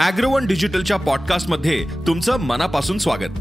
अॅग्रोवन डिजिटलच्या पॉडकास्टमध्ये तुमचं मनापासून स्वागत.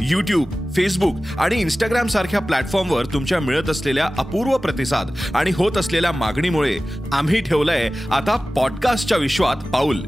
यूट्यूब फेसबुक आणि इंस्टाग्राम सारख्या प्लॅटफॉर्मवर तुमच्या मिळत असलेल्या अपूर्व प्रतिसाद आणि होत असलेल्या मागणीमुळे आम्ही ठेवलंय आता पॉडकास्टच्या विश्वात पाऊल.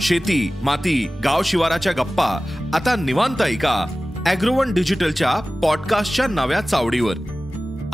शेती माती गाव शिवाराच्या गप्पा आता निवांत ऐका अॅग्रोवन डिजिटलच्या पॉडकास्टच्या नव्या चावडीवर.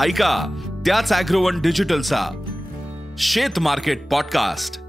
ऐका त्याच अॅग्रोवन डिजिटलचा शेत मार्केट पॉडकास्ट.